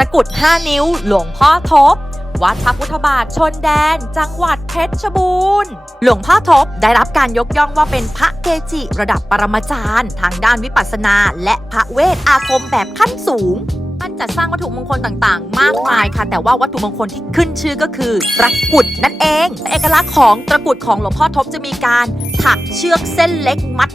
ระกุด 5 นิ้ว หลวงพ่อทบ วัดพระพุทธบาทชนแดน จังหวัดเพชรบูรณ์ หลวงพ่อทบได้รับการยกย่องว่าเป็นพระเกจิระดับปรมาจารย์ ทางด้านวิปัสสนา และพระเวทอาคมแบบขั้นสูงท่านจัดสร้างวัตถุมงคลต่างๆ มากมายค่ะ แต่ว่าวัตถุมงคลที่ขึ้นชื่อก็คือตะกุดนั่นเอง เอกลักษณ์ของตะกุดของหลวงพ่อทบจะมีการถักเชือกเส้นเล็กมัด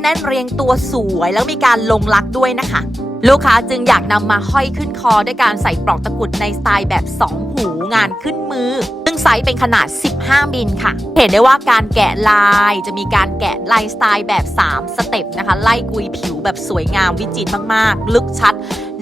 แน่นเรียงตัวสวย แล้วมีการลงลักด้วยนะคะ ลูกค้าจึงอยากนำมาห้อยขึ้นคอด้วยการใส่ปลอกตะกรุดในสไตล์แบบ 2 หูงานขึ้นมือ ซึ่งไซส์เป็นขนาด 15 มิลค่ะ เห็นได้ว่าการแกะลายจะมีการแกะลายสไตล์แบบ 3 สเต็ปนะคะ ไล่กุยผิวแบบสวยงามวิจิตรมากๆ ลึกชัด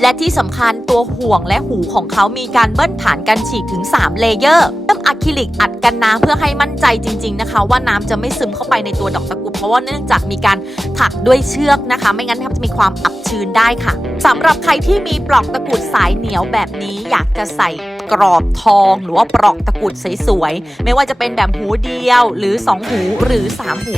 และที่สำคัญตัวห่วงและหูของเขามีการเบิ้ลฐานกันฉีกถึง 3 เลเยอร์เติมอะคริลิกอัดกันน้ำเพื่อให้มั่นใจจริง ๆนะคะ ว่าน้ำจะไม่ซึมเข้าไปในตัวดอกตะกุดเพราะว่าเนื่องจากมีการถักด้วยเชือกนะคะ ไม่งั้นจะมีความอับชื้นได้ค่ะสำหรับใครที่มีปลอกตะกุดสายเหนียวแบบนี้อยากจะใส่ กรอบทอง หรือว่าปลอกตะกุดสวยๆ ไม่ว่าจะเป็นแบบหูเดียว หรือ 2 หูหรือ 3 หู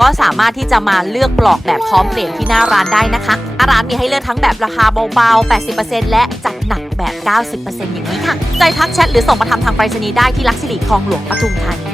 ก็สามารถที่จะมาเลือกปลอกแบบพร้อมเปลี่ยนที่หน้าร้านได้นะคะร้านมีให้เลือกทั้งแบบราคาเบาๆ 80%และจัดหนักแบบ 90%อย่างนี้ค่ะ ใจทักแชทหรือส่งมาทำทางไปรษณีย์ได้ที่ลักษิริคลองหลวงปทุมธานี